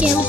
Kêu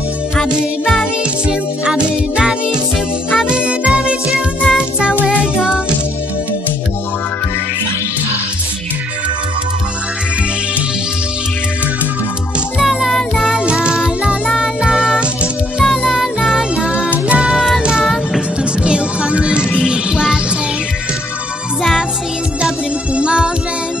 dobrym humorze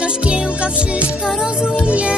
To szkiełka wszystko rozumie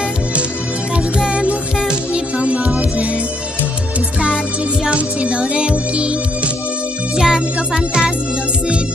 Każdemu chętnie pomoże. Wystarczy wziąć się do ręki. Ziarnko fantazji dosyć.